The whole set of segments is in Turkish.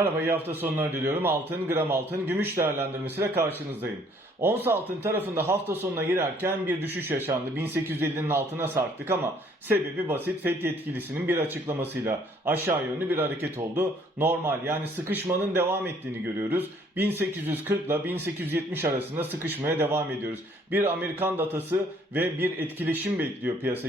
Merhaba, iyi hafta sonları diliyorum. Altın, gram altın, gümüş değerlendirmesiyle karşınızdayım. Ons altın tarafında hafta sonuna girerken bir düşüş yaşandı. 1850'nin altına sarktık ama sebebi basit. FED yetkilisinin bir açıklamasıyla aşağı yönlü bir hareket oldu. Normal yani sıkışmanın devam ettiğini görüyoruz. 1840 ile 1870 arasında sıkışmaya devam ediyoruz. Bir Amerikan datası ve bir etkileşim bekliyor piyasa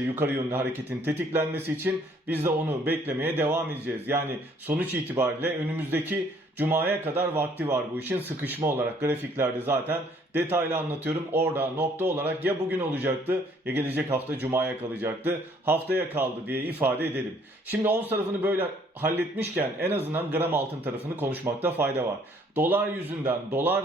yukarı yönlü hareketin tetiklenmesi için. Biz de onu beklemeye devam edeceğiz. Yani sonuç itibariyle önümüzdeki Cuma'ya kadar vakti var bu işin sıkışma olarak grafiklerde zaten detaylı anlatıyorum. Orada nokta olarak ya bugün olacaktı ya gelecek hafta Cuma'ya kalacaktı. Haftaya kaldı diye ifade edelim. Şimdi ons tarafını böyle halletmişken en azından gram altın tarafını konuşmakta fayda var. Dolar yüzünden dolar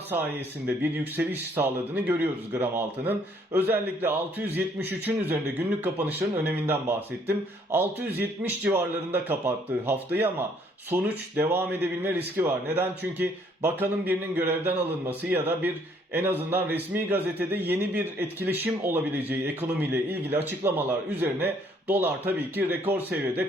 sayesinde bir yükseliş sağladığını görüyoruz gram altının. Özellikle 673'ün üzerinde günlük kapanışların öneminden bahsettim. 670 civarlarında kapattığı haftayı ama sonuç devam edebilme riski var. Neden? Çünkü bakanın birinin görevden alınması ya da bir en azından resmi gazetede yeni bir etkileşim olabileceği ekonomiyle ilgili açıklamalar üzerine dolar tabii ki rekor seviyede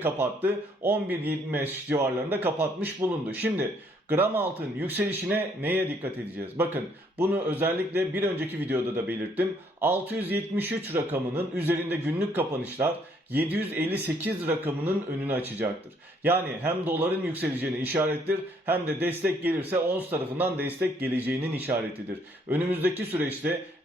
kapattı. 11.25 civarlarında kapatmış bulundu. Şimdi gram altın yükselişine neye dikkat edeceğiz? Bakın bunu özellikle bir önceki videoda da belirttim. 673 rakamının üzerinde günlük kapanışlar 758 rakamının önünü açacaktır. Yani hem doların yükseleceğini işarettir hem de destek gelirse ons tarafından destek geleceğinin işaretidir. Önümüzdeki süreçte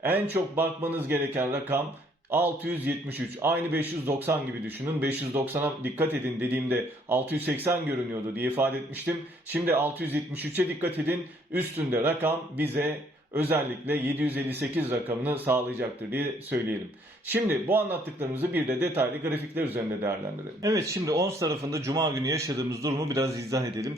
en çok bakmanız gereken rakam 673 aynı 590 gibi düşünün 590'a dikkat edin dediğimde 680 görünüyordu diye ifade etmiştim. Şimdi 673'e dikkat edin üstünde rakam bize özellikle 758 rakamını sağlayacaktır diye söyleyelim. Şimdi bu anlattıklarımızı bir de detaylı grafikler üzerinde değerlendirelim. Evet şimdi ons tarafında cuma günü yaşadığımız durumu biraz izah edelim.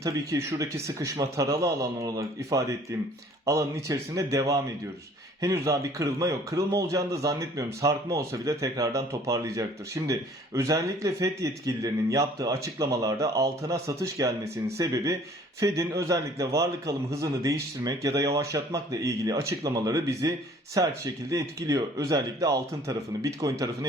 Tabii ki şuradaki sıkışma taralı alanlar olarak ifade ettiğim alanın içerisinde devam ediyoruz. Henüz daha bir kırılma yok. Kırılma olacağını da zannetmiyorum. Sarkma olsa bile tekrardan toparlayacaktır. Şimdi özellikle FED yetkililerinin yaptığı açıklamalarda altına satış gelmesinin sebebi FED'in özellikle varlık alım hızını değiştirmek ya da yavaşlatmakla ilgili açıklamaları bizi sert şekilde etkiliyor. Özellikle altın tarafını, Bitcoin tarafını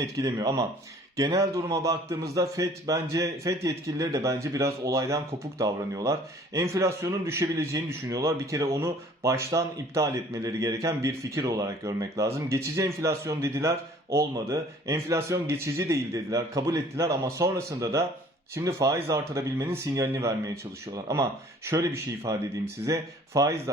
etkilemiyor ama Genel duruma baktığımızda FED bence FED yetkilileri de bence biraz olaydan kopuk davranıyorlar. Enflasyonun düşebileceğini düşünüyorlar. Bir kere onu baştan iptal etmeleri gereken bir fikir olarak görmek lazım. Geçici enflasyon dediler olmadı. Enflasyon geçici değil dediler kabul ettiler ama sonrasında da Şimdi faiz artırabilmenin sinyalini vermeye çalışıyorlar. Ama şöyle bir şey ifade edeyim size. Faiz de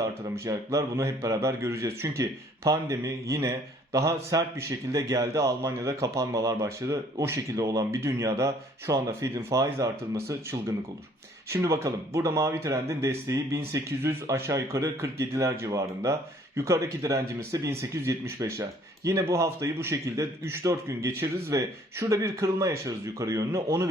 artıramayacaklar. Bunu hep beraber göreceğiz. Çünkü pandemi yine daha sert bir şekilde geldi. Almanya'da kapanmalar başladı. O şekilde olan bir dünyada şu anda Fed'in faiz artırması çılgınlık olur. Şimdi bakalım. Burada mavi trendin desteği 1800 aşağı yukarı 47'ler civarında. Yukarıdaki direncimiz ise 1875'ler. Yine bu haftayı bu şekilde 3-4 gün geçiririz ve şurada bir kırılma yaşarız yukarı yönlü. Onu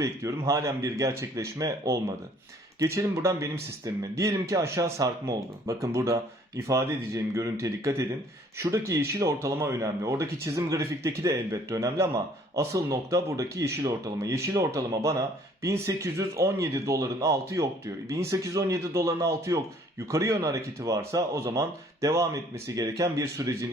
bekliyorum. Halen bir gerçekleşme olmadı. Geçelim buradan benim sistemime. Diyelim ki aşağı sarkma oldu. Bakın burada ifade edeceğim görüntüye dikkat edin. Şuradaki yeşil ortalama önemli. Oradaki çizim grafikteki de elbette önemli ama asıl nokta buradaki yeşil ortalama. Yeşil ortalama bana 1817 doların altı yok diyor. 1817 doların altı yok. Yukarı yön hareketi varsa o zaman devam etmesi gereken bir sürecin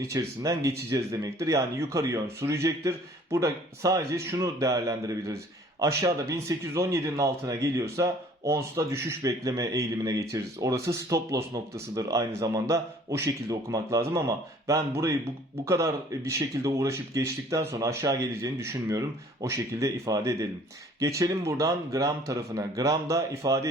içerisinden geçeceğiz demektir. Yani yukarı yön sürecektir. Burada sadece şunu değerlendirebiliriz. Aşağıda 1817'nin altına geliyorsa onsta düşüş bekleme eğilimine geçeriz. Orası stop loss noktasıdır aynı zamanda. O şekilde okumak lazım ama ben burayı bu, bu kadar bir şekilde uğraşıp geçtikten sonra aşağı geleceğini düşünmüyorum. O şekilde ifade edelim. Geçelim buradan gram tarafına. Gramda ifade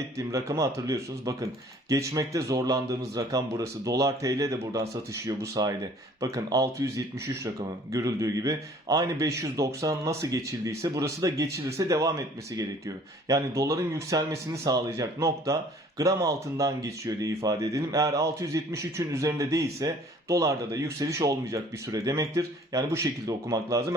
ettiğim rakamı hatırlıyorsunuz. Bakın geçmekte zorlandığımız rakam burası. Dolar TL de buradan satışıyor bu sayede. Bakın 673 rakamı görüldüğü gibi. Aynı 590 nasıl geçildiyse burası da geçilirse devam etmesi gerekiyor. Yani doların yükselmesini sağlayacak nokta gram altından geçiyor diye ifade edelim. Eğer 673'ün üzerinde değilse dolarda da yükseliş olmayacak bir süre demektir. Yani bu şekilde okumak lazım.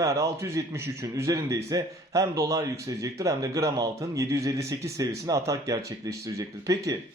Eğer 673'ün üzerindeyse hem dolar yükselecektir hem de gram altın 758 seviyesine atak gerçekleştirecektir. Peki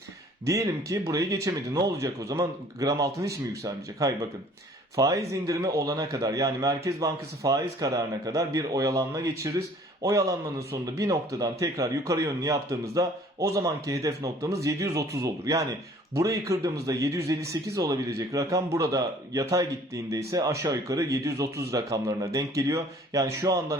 diyelim ki burayı geçemedi. Ne olacak o zaman? Gram altın hiç mi yükselmeyecek? Hayır bakın. Faiz indirimi olana kadar yani Merkez Bankası faiz kararına kadar bir oyalanma geçiririz. Oyalanmanın sonunda bir noktadan tekrar yukarı yönlü yaptığımızda o zamanki hedef noktamız 730 olur. Yani burayı kırdığımızda 758 olabilecek rakam burada yatay gittiğinde ise aşağı yukarı 730 rakamlarına denk geliyor. Yani şu andan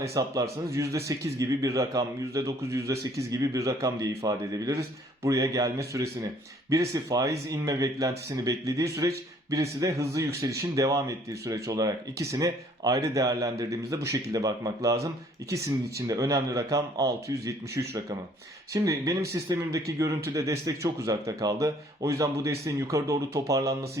hesaplarsanız %8 gibi bir rakam, %9, %8 gibi bir rakam diye ifade edebiliriz. buraya gelme süresini. Birisi faiz inme beklentisini beklediği süreç, birisi de hızlı yükselişin devam ettiği süreç olarak. İkisini ayrı değerlendirdiğimizde bu şekilde bakmak lazım. İkisinin içinde önemli rakam 673 rakamı. Şimdi benim sistemimdeki görüntüde destek çok uzakta kaldı. O yüzden bu desteğin yukarı doğru toparlanması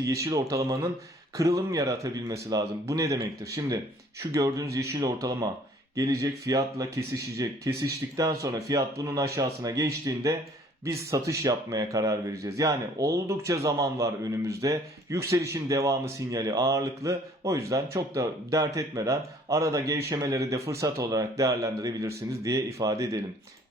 yeşil ortalamanın kırılım yaratabilmesi lazım. Bu ne demektir? Şimdi şu gördüğünüz yeşil ortalama gelecek fiyatla kesişecek. Kesiştikten sonra fiyat bunun aşağısına geçtiğinde biz satış yapmaya karar vereceğiz. Yani oldukça zaman var önümüzde. Yükselişin devamı sinyali ağırlıklı. O yüzden çok da dert etmeden arada gevşemeleri de fırsat olarak değerlendirebilirsiniz diye ifade edelim.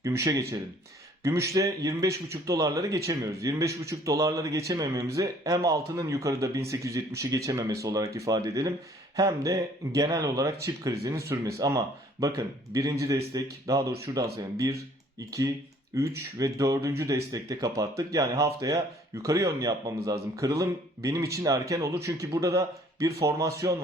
Gümüşe geçelim. Gümüşte 25,5 dolarları geçemiyoruz. 25,5 dolarları geçemememizi hem altının yukarıda 1870'i geçememesi olarak ifade edelim. Hem de genel olarak çip krizinin sürmesi. Ama bakın birinci destek daha doğrusu şuradan sayalım. 1, 2, 3 ve 4. destekte kapattık. Yani haftaya yukarı yönlü yapmamız lazım. Kırılım benim için erken olur. Çünkü burada da bir formasyon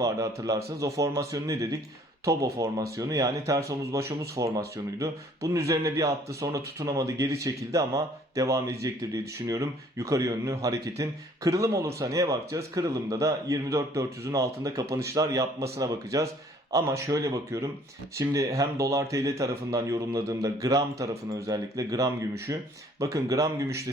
vardı hatırlarsınız. O formasyon ne dedik? Tobo formasyonu yani ters omuz baş omuz formasyonuydu. Bunun üzerine bir attı sonra tutunamadı geri çekildi ama devam edecektir diye düşünüyorum. Yukarı yönlü hareketin. Kırılım olursa neye bakacağız? Kırılımda da 24.400'ün altında kapanışlar yapmasına bakacağız. Ama şöyle bakıyorum. Şimdi hem dolar TL tarafından yorumladığımda gram tarafına özellikle gram gümüşü. Bakın gram gümüşte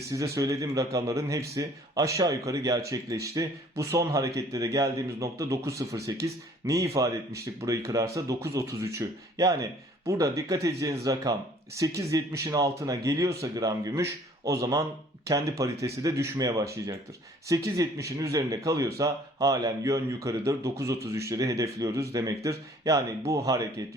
size söylediğim rakamların hepsi aşağı yukarı gerçekleşti. Bu son hareketlere geldiğimiz nokta 9.08. Neyi ifade etmiştik burayı kırarsa 9.33'ü. Yani burada dikkat edeceğiniz rakam 8.70'in altına geliyorsa gram gümüş o zaman kendi paritesi de düşmeye başlayacaktır. 8.70'in üzerinde kalıyorsa halen yön yukarıdır. 9.33'leri hedefliyoruz demektir. Yani bu hareket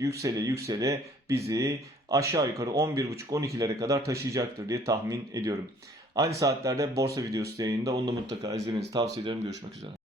yüksele yüksele bizi aşağı yukarı 11.5-12'lere kadar taşıyacaktır diye tahmin ediyorum. Aynı saatlerde borsa videosu yayında onu da mutlaka izlemenizi tavsiye ederim. Görüşmek üzere.